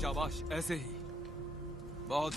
शाबाश ऐसे ही। बहुत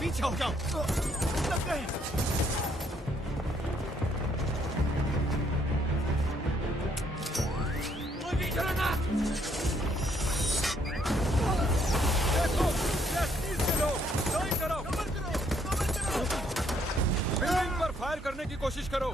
पीछे हो जाओ। फायर करने की कोशिश करो।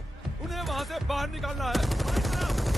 उन्हें वहाँ से बाहर निकालना है।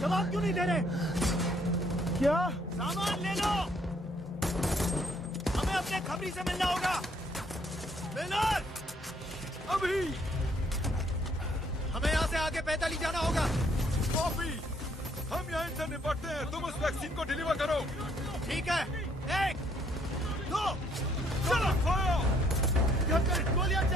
जवाब क्यों? नहीं दे रहे क्या सामान ले लो। हमें अपने खबरी से मिलना होगा। मिलर! अभी। हमें यहाँ से आगे पैदल ही जाना होगा। कॉपी हम यहाँ से निपटते